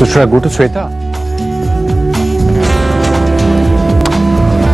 So should I go to Sweta?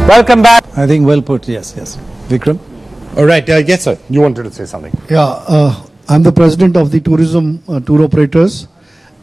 Welcome back. I think well put. Yes, yes. Vikram. All right. Uh, yes, sir. You wanted to say something. Yeah, uh, I'm the president of the tourism uh, tour operators,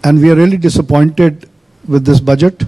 and we are really disappointed with this budget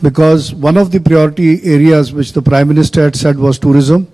because one of the priority areas which the prime minister had said was tourism.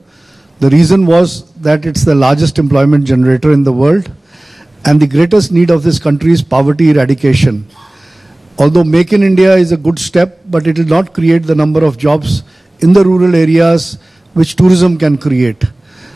The reason was that it's the largest employment generator in the world, and the greatest need of this country is poverty eradication. Although Make in India is a good step, but it will not create the number of jobs in the rural areas which tourism can create.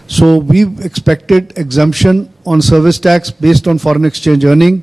So we expected exemption on service tax based on foreign exchange earning,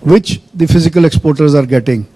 which the physical exporters are getting.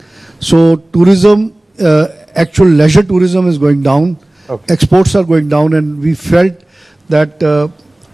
So tourism, uh, actual leisure tourism is going down, Okay. exports are going down, and we felt that uh,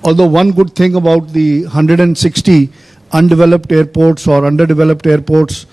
although one good thing about the 160 undeveloped airports or underdeveloped airports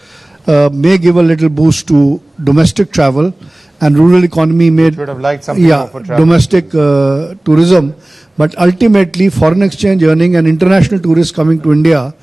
uh, may give a little boost to domestic travel and rural economy would have liked something yeah for domestic uh, tourism but ultimately foreign exchange earning and international tourists coming to india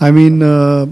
i mean uh,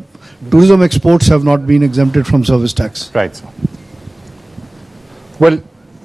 tourism exports have not been exempted from service tax Right, sir. Well,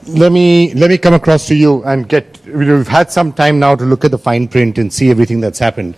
let me let me come across to you and get. We've had some time now to look at the fine print and see everything that's happened.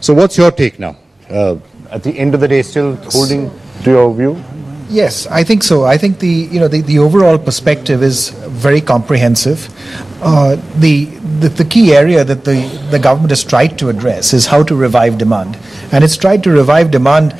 So, what's your take now? Uh, at the end of the day, still holding to your view? Yes, I think so. I think the you know the, the overall perspective is very comprehensive. Uh, the, the the key area that the the government has tried to address is how to revive demand, and it's tried to revive demand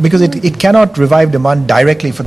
because it, it cannot revive demand directly for.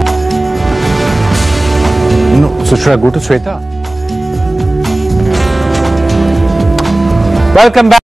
No. So, should I go to Sweta? Welcome back.